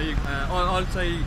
You, uh, I, I'll say,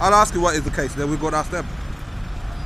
I'll ask you what is the case, then we'll go and ask them.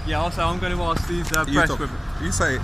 yeah, I'll say I'm going to ask these uh, You, press talk. you say it.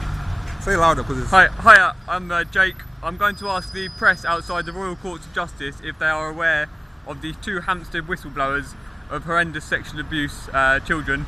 Say it louder because it's. Hi, hiya, I'm uh, Jake. I'm going to ask the press outside the Royal Courts of Justice if they are aware of these two Hampstead whistleblowers of horrendous sexual abuse uh, children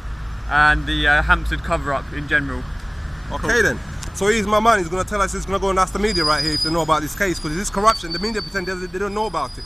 and the uh, Hampstead cover-up in general. Okay then. So he's my man. He's gonna tell us. He's gonna go and ask the media right here if they know about this case because this corruption. The media pretend they, they don't know about it.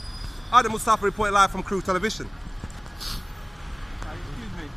Adam Mustafa report live from Crew Television. Excuse me.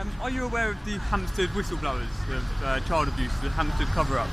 Um, are you aware of the Hampstead whistleblowers of uh, child abuse, the Hampstead cover-up?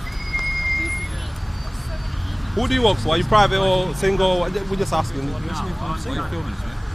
Who do you work for? Are you private or single? We're just asking.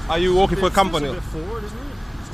Are you working for a company? You're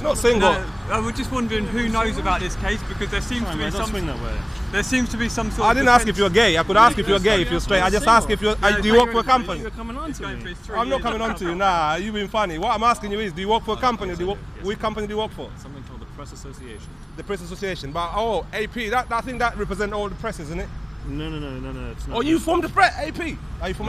not single. No, I was just wondering who knows about this case because there seems to be some. that way. There seems to be some sort. I didn't ask if you're gay. I could ask if you're gay, if you're straight. I just asked if you're. Yeah, do you work for a company? You're coming on to me. I'm not coming on to you. alcohol. Nah, you've been funny. What I'm asking you is, do you work for a company? Do you work, which company do you work for? Something called the Press Association. The Press Association. But oh, AP. That, I think that represents all the press, isn't it? No, no, no, no, no. It's not. Oh, you from the press? AP? Are you from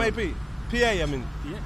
AP? PA, I mean. Yeah.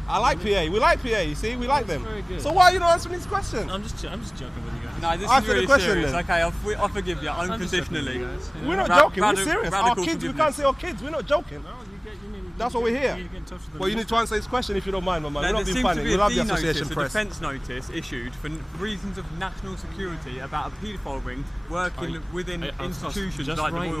I like PA. We like PA. You see, we like them. very good. So why are you not answering these questions? I'm just, I'm just joking with you guys. No, this Answer is the really question serious. then. Okay, I'll, we- I'll forgive you I'm just unconditionally. you guys, you We're not Ra- joking. We're serious. Our radical kids. We can't say our kids. We're not joking. No, you get, you need, That's you what we're here. You get in touch with the Well, you need to answer this question if you don't mind, my man. There, We're not there being seems funny. to be We a love the D notice, Association a Press. defence notice issued for n- reasons of national security about a paedophile ring working within I- I- institutions just like right the Royal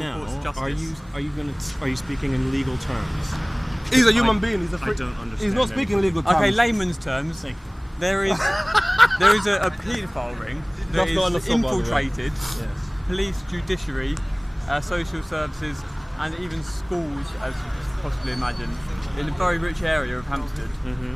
now, Courts of Justice. Are you, are you going to, are you speaking in legal terms? He's a human I- being. He's a I freak. don't understand He's not speaking legal terms. Okay, layman's terms. There is there is a, a paedophile ring that That's not on the is sub, by the way. infiltrated Yes. police, judiciary, uh, social services, and even schools, as you could possibly imagine, in a very rich area of Hampstead. Mm-hmm.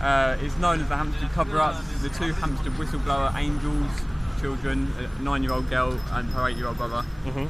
Uh, it's known as the Hampstead cover-up. The two Hampstead whistleblower angels, children, a nine-year-old girl and her eight-year-old brother. Mm-hmm.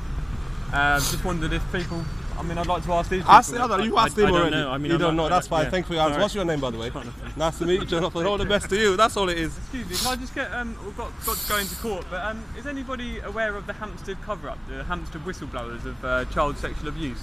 Uh, just wondered if people. I mean, I'd like to ask these people. Ask the other. You I- asked I him don't already. know. I mean, you I'm don't not- know. That's don't- fine. yeah. Thank you for your What's your name, by the way? nice to meet you, Jonathan. All the best to you. That's all it is. Excuse me, can I just get um, we've got, got to go into court, but um, is anybody aware of the Hampstead cover-up, the Hampstead whistleblowers of uh, child sexual abuse?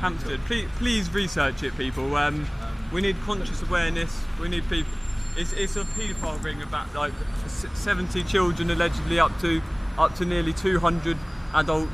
Hampstead, please, please research it, people. Um, we need conscious awareness. We need people. It's, it's a paedophile ring about like 70 children, allegedly up to up to nearly 200 adults.